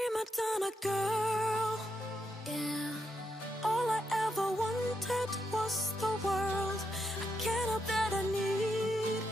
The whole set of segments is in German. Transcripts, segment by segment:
prima donna girl. Yeah. All I ever wanted was the world. I can't help that I need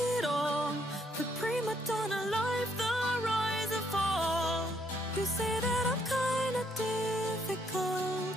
it all. The prima donna life, the rise and fall. You say that I'm kinda difficult,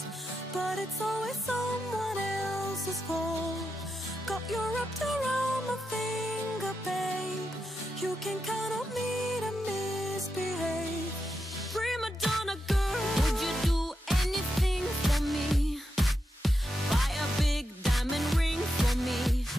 but it's always someone else's fault. Got you wrapped around my finger, babe. You can count on me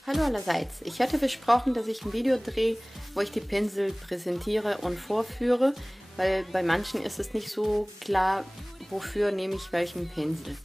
Hallo allerseits. Ich hatte versprochen, dass ich ein Video drehe, wo ich die Pinsel präsentiere und vorführe, weil bei manchen ist es nicht so klar, wofür nehme ich welchen Pinsel.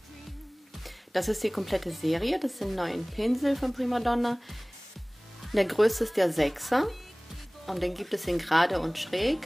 Das ist die komplette Serie, das sind neun Pinsel von Primadonna. Der größte ist der 6er und den gibt es in gerade und schräg.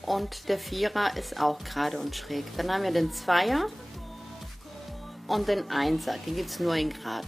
Und der Vierer ist auch gerade und schräg. Dann haben wir den Zweier und den Einser, die gibt es nur in gerade.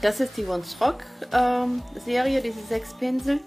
Das ist die Once Rock ähm, Serie, diese sechs Pinsel.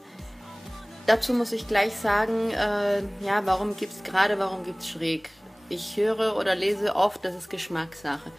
Dazu muss ich gleich sagen, äh, ja, warum gibt es gerade, warum gibt es schräg? Ich höre oder lese oft, das ist Geschmackssache.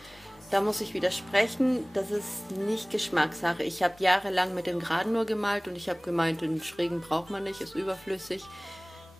Da muss ich widersprechen, das ist nicht Geschmackssache. Ich habe jahrelang mit dem Geraden nur gemalt und ich habe gemeint, den Schrägen braucht man nicht, ist überflüssig.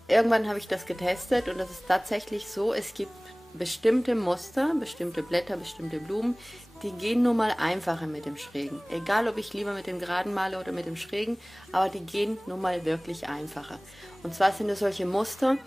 Irgendwann habe ich das getestet und das ist tatsächlich so, es gibt bestimmte Muster, bestimmte Blätter, bestimmte Blumen, die gehen nun mal einfacher mit dem Schrägen. Egal, ob ich lieber mit dem Geraden male oder mit dem Schrägen, aber die gehen nun mal wirklich einfacher. Und zwar sind es solche Muster,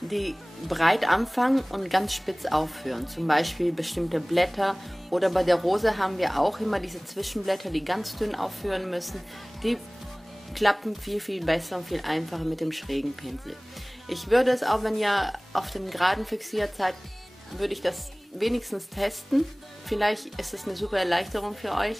die breit anfangen und ganz spitz aufhören. Zum Beispiel bestimmte Blätter oder bei der Rose haben wir auch immer diese Zwischenblätter, die ganz dünn aufhören müssen. Die klappen viel, viel besser und viel einfacher mit dem schrägen Pinsel. Ich würde es auch, wenn ihr auf den Geraden fixiert seid, würde ich das wenigstens testen. Vielleicht ist es eine super Erleichterung für euch.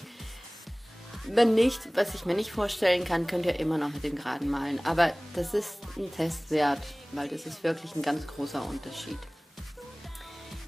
Wenn nicht, was ich mir nicht vorstellen kann, könnt ihr immer noch mit dem Geraden malen. Aber das ist ein Test wert, weil das ist wirklich ein ganz großer Unterschied.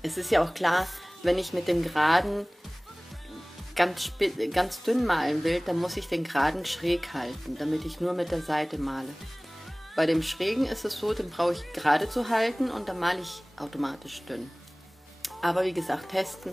Es ist ja auch klar, wenn ich mit dem Geraden ganz, ganz dünn malen will, dann muss ich den Geraden schräg halten, damit ich nur mit der Seite male. Bei dem Schrägen ist es so, den brauche ich gerade zu halten und dann male ich automatisch dünn. Aber wie gesagt, testen,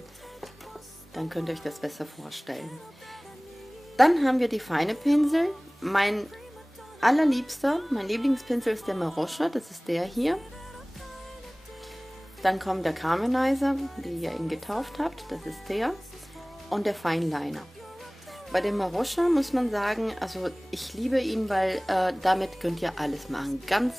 dann könnt ihr euch das besser vorstellen. Dann haben wir die feine Pinsel. Mein allerliebster, mein Lieblingspinsel ist der Maroscha, das ist der hier. Dann kommt der Carmenizer, die ihr ihn getauft habt, das ist der. Und der Feinliner. Bei dem Maroscha muss man sagen, also ich liebe ihn, weil äh, damit könnt ihr alles machen. Ganz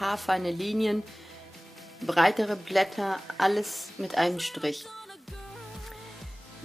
haarfeine Linien, breitere Blätter, alles mit einem Strich.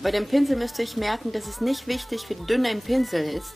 Bei dem Pinsel müsst ihr euch merken, dass es nicht wichtig, wie dünn ein Pinsel ist,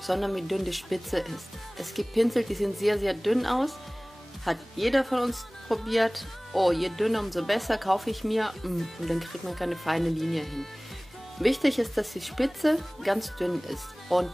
sondern wie dünn die Spitze ist. Es gibt Pinsel, die sehen sehr, sehr dünn aus. Hat jeder von uns probiert. Oh, je dünner, umso besser kaufe ich mir. Mm, und dann kriegt man keine feine Linie hin. Wichtig ist, dass die Spitze ganz dünn ist. Und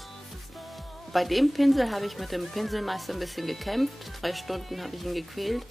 bei dem Pinsel habe ich mit dem Pinselmeister ein bisschen gekämpft. Drei Stunden habe ich ihn gequält,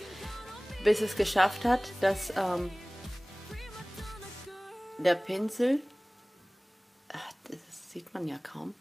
bis es geschafft hat, dass ähm, der Pinsel, ach, das sieht man ja kaum,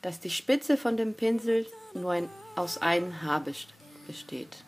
dass die Spitze von dem Pinsel nur ein, aus einem Haar besteht.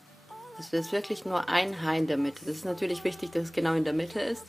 Also das ist wirklich nur ein Haar in der Mitte. Das ist natürlich wichtig, dass es genau in der Mitte ist,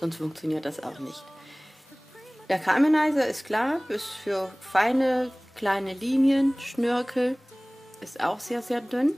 sonst funktioniert das auch nicht. Der Carmenizer ist klar, ist für feine kleine Linien, Schnörkel, ist auch sehr, sehr dünn.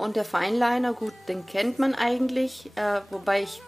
Und der Feinliner, gut, den kennt man eigentlich, äh, wobei ich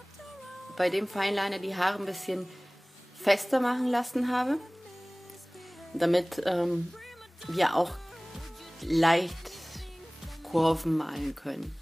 bei dem Feinliner die Haare ein bisschen fester machen lassen habe, damit ähm, wir auch leicht Kurven malen können.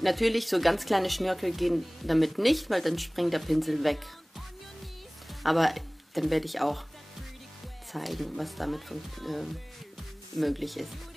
Natürlich, so ganz kleine Schnörkel gehen damit nicht, weil dann springt der Pinsel weg. Aber dann werde ich auch zeigen, was damit äh, möglich ist.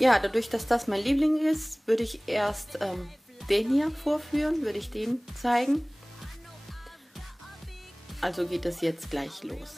Ja, dadurch, dass das mein Liebling ist, würde ich erst ähm, den hier vorführen, würde ich den zeigen. Also geht es jetzt gleich los.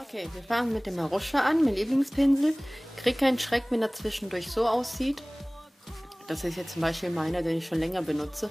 Okay, wir fangen mit dem Maruscha an, mein Lieblingspinsel. Krieg keinen Schreck, wenn er zwischendurch so aussieht. Das ist jetzt zum Beispiel meiner, den ich schon länger benutze.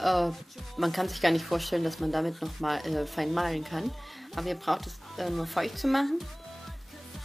Äh, man kann sich gar nicht vorstellen, dass man damit noch mal äh, fein malen kann. Aber ihr braucht es äh, nur feucht zu machen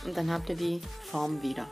und dann habt ihr die Form wieder.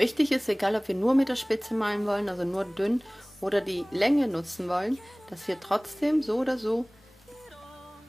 Wichtig ist, egal ob wir nur mit der Spitze malen wollen, also nur dünn oder die Länge nutzen wollen, dass wir trotzdem so oder so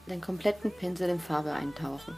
den kompletten Pinsel in Farbe eintauchen.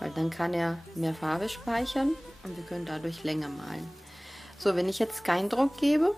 Weil dann kann er mehr Farbe speichern und wir können dadurch länger malen. So, wenn ich jetzt keinen Druck gebe,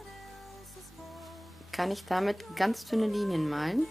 kann ich damit ganz dünne Linien malen.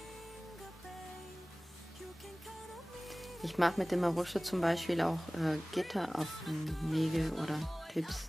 Ich mache mit dem Marusche zum Beispiel auch äh, Gitter auf Nägel oder Tipps.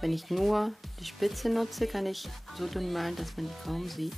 Wenn ich nur die Spitze nutze, kann ich so dünn malen, dass man die kaum sieht.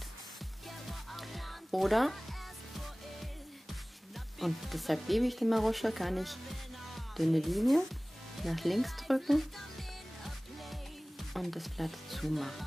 Oder, und deshalb liebe ich den Marusche, kann ich dünne Linie nach links drücken und das Blatt zumachen.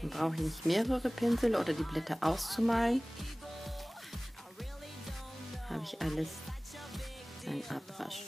Dann brauche ich nicht mehrere Pinsel oder die Blätter auszumalen. Habe ich alles ein Abwasch.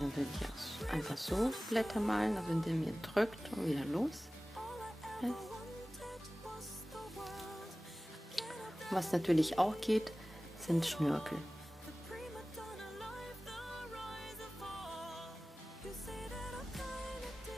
Dann würde ich einfach so Blätter malen, also indem ihr drückt und wieder los. Was natürlich auch geht, sind Schnörkel.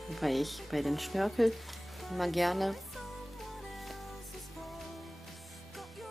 Wobei ich bei den Schnörkel immer gerne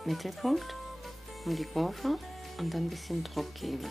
Mittelpunkt um die Kurve und dann ein bisschen Druck gebe.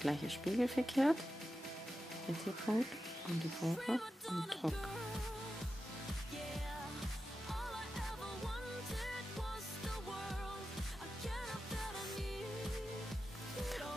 Gleiche spiegelverkehrt. Mittelpunkt um die Kurve und Druck.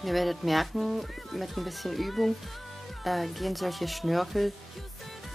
Ihr werdet merken, mit ein bisschen Übung äh, gehen solche Schnörkel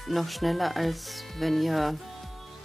noch schneller, als wenn ihr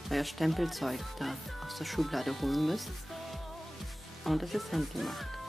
euer Stempelzeug da aus der Schublade holen müsst. Und das ist handgemacht.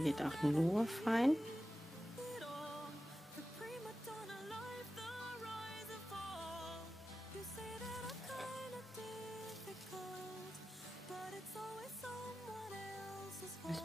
Geht auch nur fein.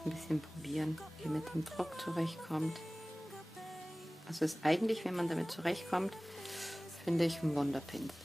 Ein bisschen probieren, wie mit dem Druck zurechtkommt. Also ist eigentlich, wenn man damit zurechtkommt, finde ich ein Wunderpinsel.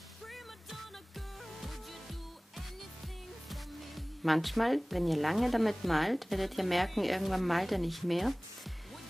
Manchmal, wenn ihr lange damit malt, werdet ihr merken, irgendwann malt er nicht mehr.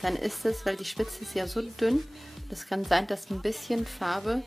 Dann ist es, weil die Spitze ist ja so dünn, das kann sein, dass ein bisschen Farbe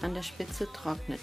an der Spitze trocknet.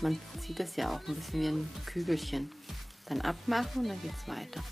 Man sieht es ja auch ein bisschen wie ein Kügelchen. Dann abmachen und dann geht es weiter.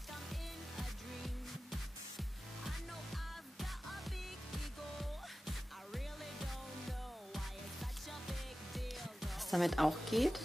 Was damit auch geht,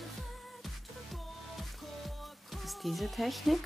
diese Technik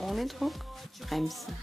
ohne Druck bremsen.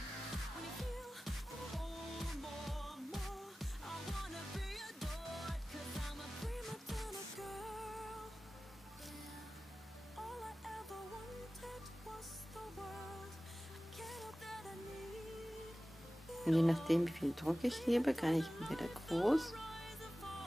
Und je nachdem, wie viel Druck ich gebe, kann ich entweder groß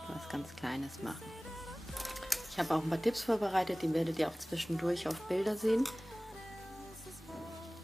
oder was ganz Kleines machen. Ich habe auch ein paar Tipps vorbereitet, die werdet ihr auch zwischendurch auf Bilder sehen,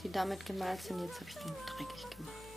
die damit gemalt sind. Jetzt habe ich den dreckig gemacht.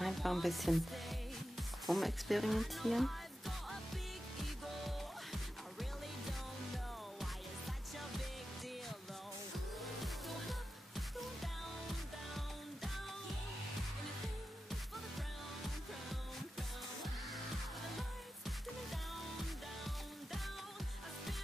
Einfach ein bisschen rumexperimentieren.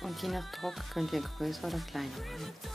Und je nach Druck könnt ihr größer oder kleiner machen.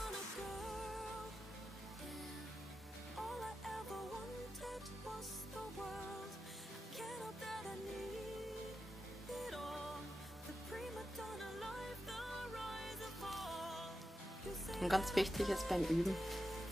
Und ganz wichtig ist beim Üben,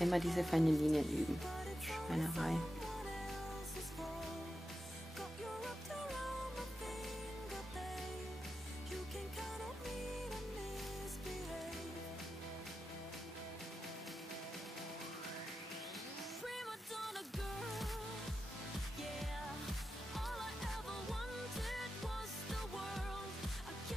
immer diese feinen Linien üben. Schweinerei.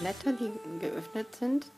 Blätter, die geöffnet sind,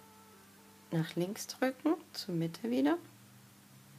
nach links drücken, zur Mitte wieder.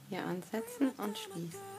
Hier ansetzen und schließen.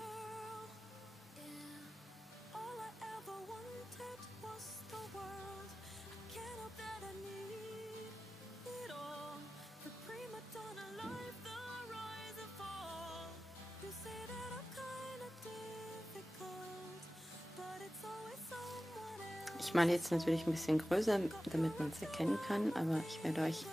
Ich male jetzt natürlich ein bisschen größer, damit man es erkennen kann, aber ich werde euch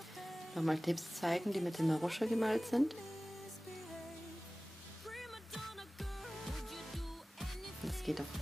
nochmal Tipps zeigen, die mit dem Maruscha gemalt sind. Das geht auch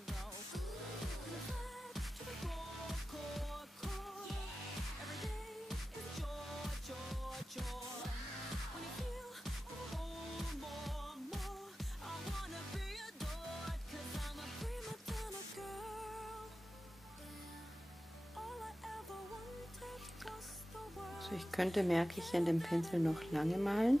ever wanted was the world. So, ich könnte, merke ich, an dem Pinsel noch lange malen.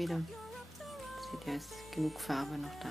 Wieder. Seht ihr, ist genug Farbe noch da.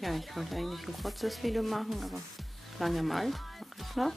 Ja, ich wollte eigentlich ein kurzes Video machen, aber lange malt mache ich noch.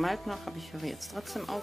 Okay, also er malt noch, aber ich höre jetzt trotzdem auf.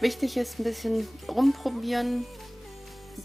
Wichtig ist ein bisschen rumprobieren.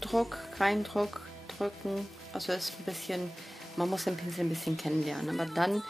Druck, kein Druck, drücken. Also ist ein bisschen, man muss den Pinsel ein bisschen kennenlernen. Aber dann,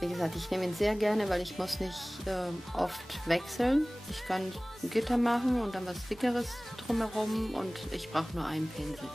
wie gesagt, ich nehme ihn sehr gerne, weil ich muss nicht äh, oft wechseln. Ich kann ein Gitter machen und dann was dickeres drumherum und ich brauche nur einen Pinsel.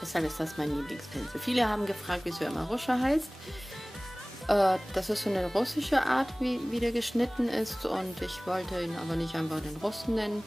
Deshalb ist das mein Lieblingspinsel. Viele haben gefragt, wieso er Maruscha heißt. Äh, das ist so eine russische Art, wie, wie der geschnitten ist. Und ich wollte ihn aber nicht einfach den Russen nennen.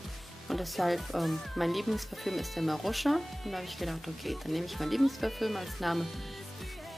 Und deshalb, ähm, mein Lieblingsparfüm ist der Maruscha. Und da habe ich gedacht, okay, dann nehme ich mein Lieblingsparfüm als Name.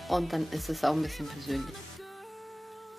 Und dann ist es auch ein bisschen persönlich.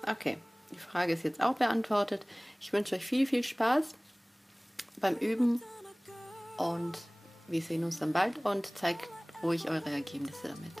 Okay, die Frage ist jetzt auch beantwortet. Ich wünsche euch viel, viel Spaß beim Üben. Und wir sehen uns dann bald und zeigt ruhig eure Ergebnisse damit.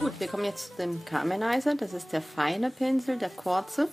Gut, wir kommen jetzt zu dem Carmenizer. Das ist der feine Pinsel, der kurze.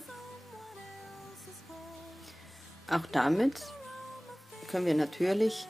Auch damit können wir natürlich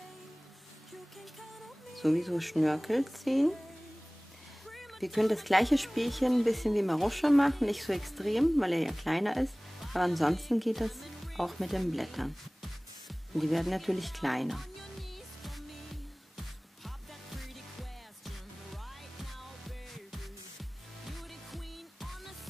sowieso Schnörkel ziehen. Wir können das gleiche Spielchen ein bisschen wie Maruscha machen, nicht so extrem, weil er ja kleiner ist, aber ansonsten geht das auch mit den Blättern. Und die werden natürlich kleiner.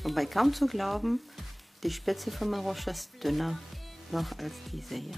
Wobei kaum zu glauben, die Spitze von Maruscha ist dünner noch als diese hier.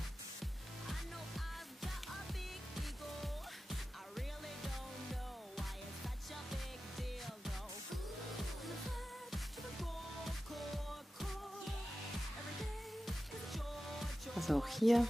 Also auch hier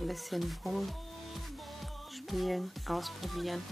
ein bisschen rumspielen, ausprobieren.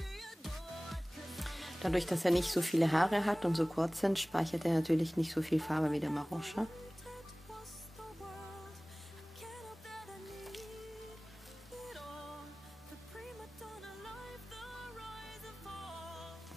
Dadurch, dass er nicht so viele Haare hat und so kurz sind, speichert er natürlich nicht so viel Farbe wie der Marosche.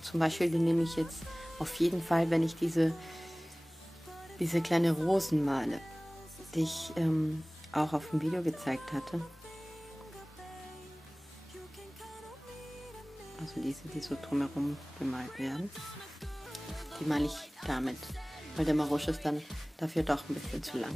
Zum Beispiel den nehme ich jetzt auf jeden Fall, wenn ich diese, diese kleine Rosen male, die ich ähm, auch auf dem Video gezeigt hatte. Also diese, die so drumherum gemalt werden. Die male ich damit, weil der Marosch ist dann dafür doch ein bisschen zu lang.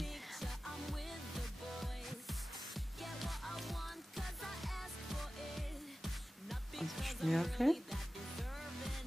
Also Schnörkel,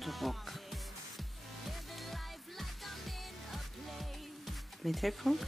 Druck. Mittelpunkt,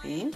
drehen.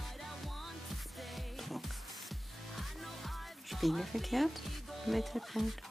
spiegelverkehrt, Mittelpunkt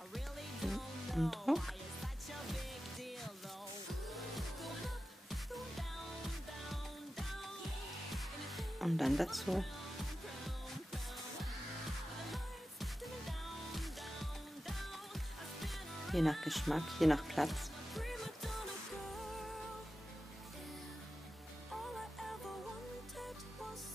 und Druck. Und dann dazu je nach Geschmack, je nach Platz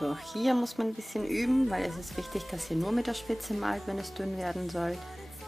Also auch hier muss man ein bisschen üben, weil es ist wichtig, dass ihr nur mit der Spitze malt, wenn es dünn werden soll.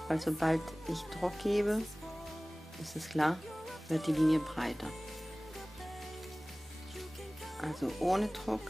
Weil sobald ich Druck gebe, ist es klar, wird die Linie breiter. Also ohne Druck.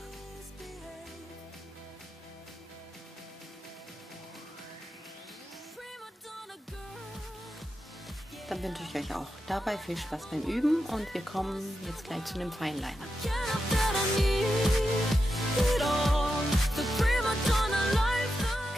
Dann wünsche ich euch auch dabei viel Spaß beim Üben und wir kommen jetzt gleich zu dem Feinliner.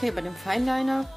Okay, bei dem Feinliner,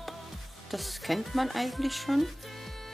das kennt man eigentlich schon.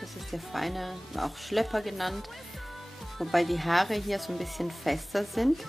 Das ist der feine, auch Schlepper genannt. Wobei die Haare hier so ein bisschen fester sind.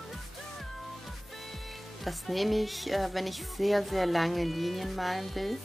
Das nehme ich, äh, wenn ich sehr, sehr lange Linien malen will.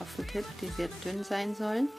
Auf den Tipp, die sehr dünn sein sollen.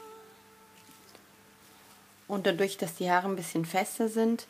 Und dadurch, dass die Haare ein bisschen fester sind,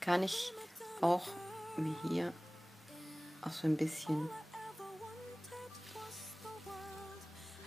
kann ich auch, wie hier, auch so ein bisschen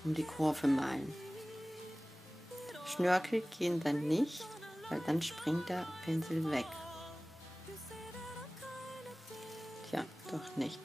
um die Kurve malen. Schnörkel gehen dann nicht, weil dann springt der Pinsel weg. Tja, doch nicht.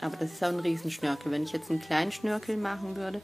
Aber das ist auch ein Riesenschnörkel. Wenn ich jetzt einen kleinen Schnörkel machen würde,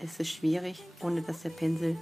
ist es schwierig, ohne dass der Pinsel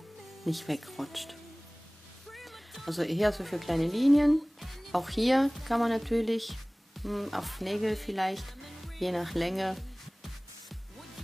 nicht wegrutscht. Also eher so für kleine Linien. Auch hier kann man natürlich hm, auf Nägel vielleicht je nach Länge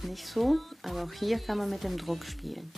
nicht so, aber auch hier kann man mit dem Druck spielen.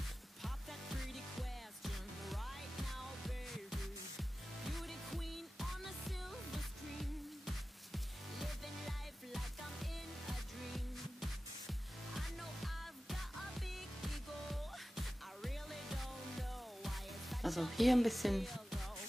Also hier ein bisschen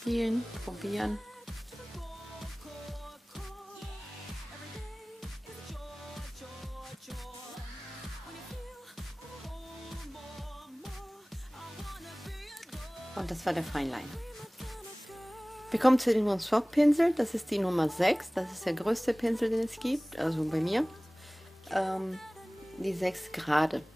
spielen, probieren. War der Feinliner. Wir kommen zu den Swap Pinsel. Das ist die Nummer 6. Das ist der größte Pinsel, den es gibt. Also bei mir. Ähm, die 6 gerade.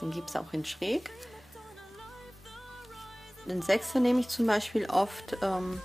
Den gibt es auch in schräg. Den 6er nehme ich zum Beispiel oft ähm,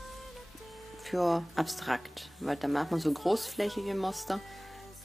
für abstrakt, weil da macht man so großflächige Muster.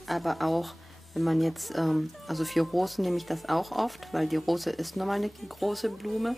Aber auch wenn man jetzt, ähm, also für Rosen nehme ich das auch oft, weil die Rose ist nochmal eine große Blume.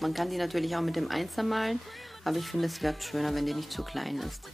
Man kann die natürlich auch mit dem Einser malen, aber ich finde es wirkt schöner, wenn die nicht zu klein ist.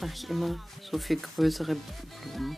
Mache ich immer so viel größere Blumen.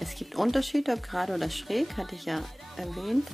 Es gibt Unterschiede, ob gerade oder schräg, hatte ich ja erwähnt.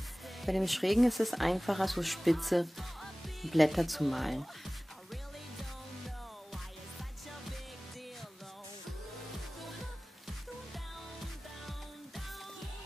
Bei dem Schrägen ist es einfacher, so spitze Blätter zu malen.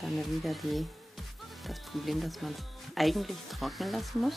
Dann wieder die, das Problem, dass man es eigentlich trocknen lassen muss.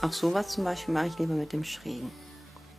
Auch sowas zum Beispiel mache ich lieber mit dem Schrägen,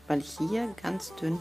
weil ich hier ganz dünn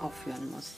aufführen muss.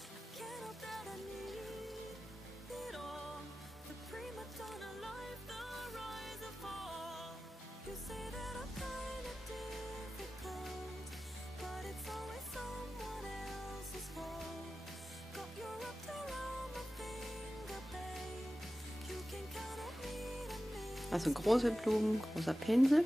Also große Blumen, großer Pinsel.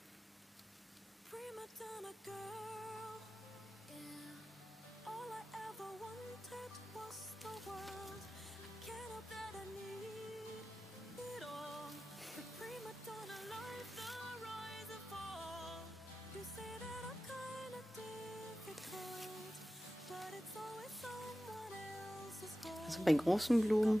Also bei großen Blumen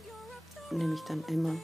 nehme ich dann immer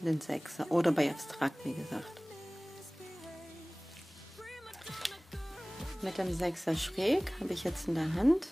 den Sechser oder bei Abstrakt, wie gesagt. Mit dem Sechser schräg habe ich jetzt in der Hand.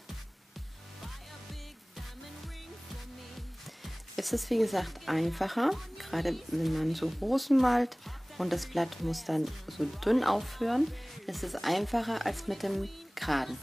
Es ist wie gesagt einfacher, gerade wenn man so Rosen malt und das Blatt muss dann so dünn aufhören, ist es einfacher als mit dem Geraden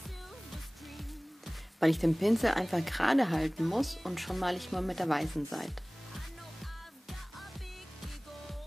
weil ich den Pinsel einfach gerade halten muss und schon male ich nur mit der weißen Seite.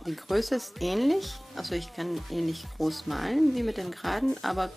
Die Größe ist ähnlich, also ich kann ähnlich groß malen wie mit dem geraden, aber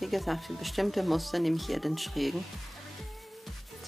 wie gesagt, für bestimmte Muster nehme ich eher den schrägen.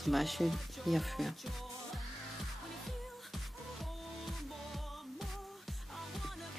Zum Beispiel hierfür.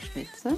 Spitze.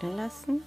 Trocknen lassen.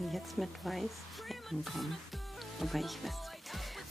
Und jetzt mit Weiß ankommen. Wobei ich weiß.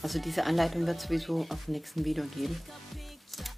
Also diese Anleitung wird sowieso auf dem nächsten Video geben.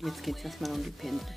Jetzt geht es erstmal um die Pinsel.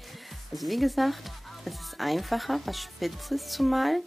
Also wie gesagt, es ist einfacher, was Spitzes zu malen.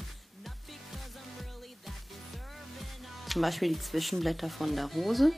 Zum Beispiel die Zwischenblätter von der Rose.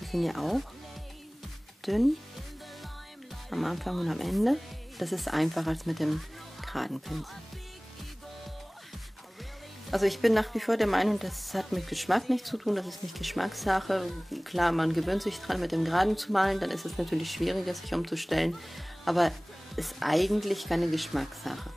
Das sind ja auch dünn am Anfang und am Ende. Das ist einfacher als mit dem geraden Pinsel. Also ich bin nach wie vor der Meinung, das hat mit Geschmack nichts zu tun, das ist nicht Geschmackssache. Klar, man gewöhnt sich dran, mit dem Geraden zu malen, dann ist es natürlich schwieriger, sich umzustellen. Aber ist eigentlich keine Geschmackssache.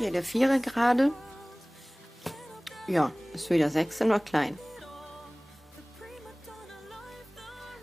Okay, der Vierer gerade. Ja, ist wieder 6, nur klein.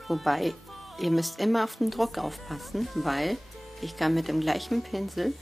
Wobei, ihr müsst immer auf den Druck aufpassen, weil ich kann mit dem gleichen Pinsel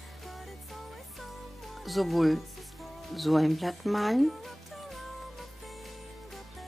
sowohl so ein Blatt malen.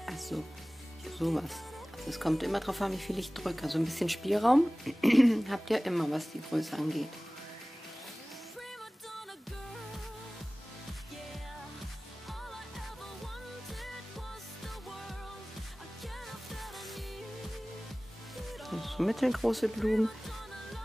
Also sowas. Es kommt immer darauf an, wie viel ich drücke. Also ein bisschen Spielraum habt ihr immer, was die Größe angeht. So mittelgroße Blumen.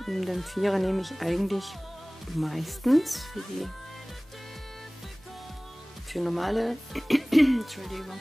Und den Vierer nehme ich eigentlich meistens für die für normale Entschuldigung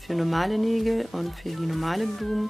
für normale Nägel und für die normale Blumen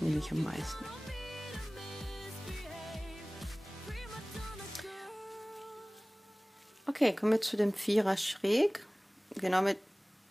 nehme ich am meisten. Okay, kommen wir zu dem Vierer schräg. Genau mit,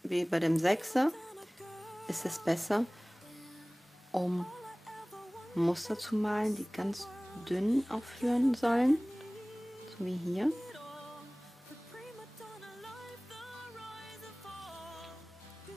wie bei dem Sechser ist es besser, um Muster zu malen, die ganz dünn aufführen sollen. So wie hier.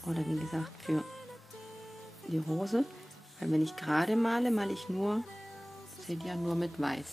Oder wie gesagt für die Rose. Weil wenn ich gerade male, male ich nur, seht ihr, nur mit Weiß.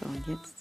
So, und jetzt,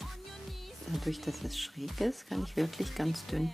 dadurch, dass es schräg ist, kann ich wirklich ganz dünn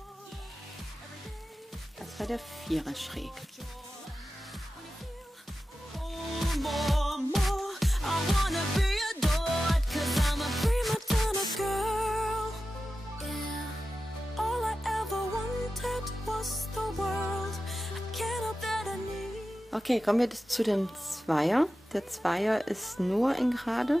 Okay, kommen wir jetzt zu dem Zweier. Der Zweier ist nur in gerade.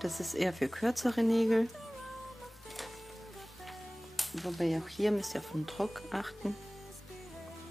Das ist eher für kürzere Nägel. Wobei auch hier müsst ihr auf den Druck achten.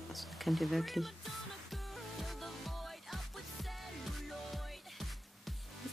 Also da könnt ihr wirklich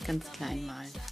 ganz klein malen.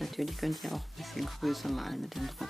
Natürlich könnt ihr auch ein bisschen größer malen mit dem Druck.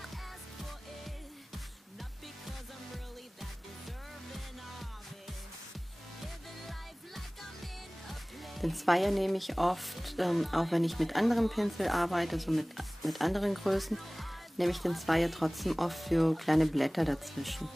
Den Zweier nehme ich oft, ähm, auch wenn ich mit anderen Pinsel arbeite, also mit, mit anderen Größen, nehme ich den Zweier trotzdem oft für kleine Blätter dazwischen.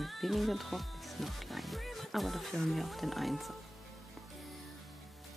Mit weniger Druck ist noch kleiner. Aber dafür haben wir auch den Einser.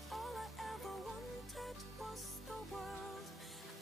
All I ever wanted was the world.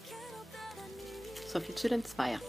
I can't help that I need. So viel zu dem Zweier.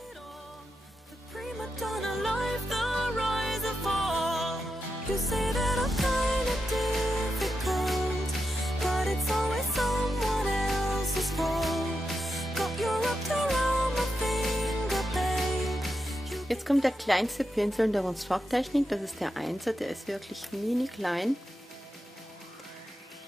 Jetzt kommt der kleinste Pinsel in der Rundstock-Technik. Das ist der Einser. Der ist wirklich mini klein.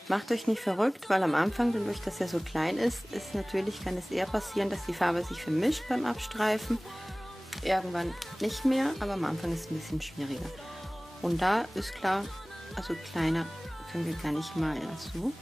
Macht euch nicht verrückt, weil am Anfang, dadurch, dass er so klein ist, ist natürlich, kann es eher passieren, dass die Farbe sich vermischt beim Abstreifen. Irgendwann nicht mehr, aber am Anfang ist es ein bisschen schwieriger. Und da ist klar, also kleiner können wir gar nicht als so.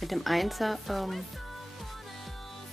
Mit dem Einser ähm,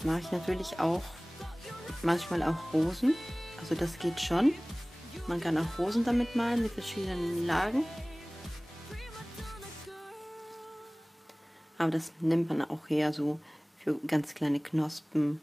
mache ich natürlich auch manchmal auch Rosen. Also das geht schon. Man kann auch Rosen damit malen mit verschiedenen Lagen. Aber das nimmt man auch eher so für ganz kleine Knospen.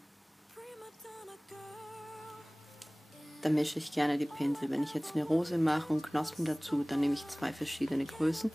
Da mische ich gerne die Pinsel. Wenn ich jetzt eine Rose mache und Knospen dazu, dann nehme ich zwei verschiedene Größen.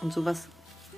Und sowas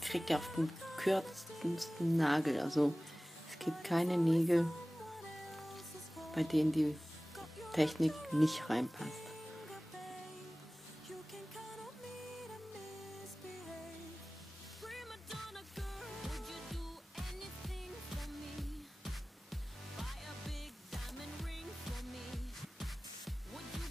kriegt ihr auf den kürzesten Nagel. Also es gibt keine Nägel, bei denen die Technik nicht reinpasst.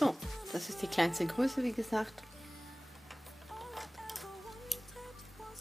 So, das ist die kleinste Größe, wie gesagt.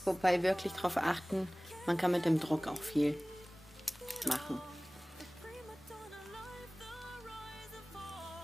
Wobei wirklich darauf achten, man kann mit dem Druck auch viel machen.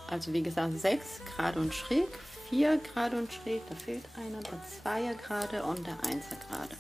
Also wie gesagt, 6 gerade und schräg, 4 gerade und schräg, da fehlt einer, der 2er gerade und der 1er gerade.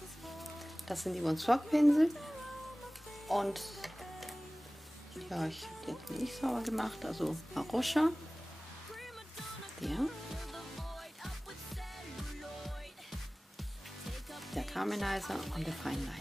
Das sind die One-Swap-Pinsel. Und ja, ich habe jetzt nicht sauber gemacht, also Maruscha. Der. Der Carmenizer und der Feinliner.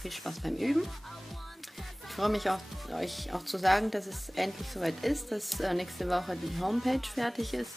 Viel Spaß beim Üben. Ich freue mich auch, euch auch zu sagen, dass es endlich soweit ist, dass äh, nächste Woche die Homepage fertig ist.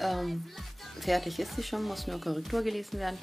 Ähm, fertig ist sie schon, muss nur Korrektur gelesen werden.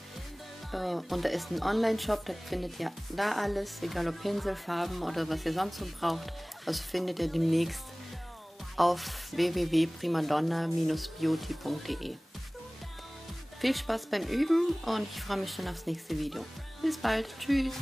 Äh, und da ist ein Online-Shop, da findet ihr da alles, egal ob Pinselfarben oder was ihr sonst so braucht. Also findet ihr demnächst auf www.primadonna-beauty.de. Viel Spaß beim Üben und ich freue mich schon aufs nächste Video. Bis bald. Tschüss.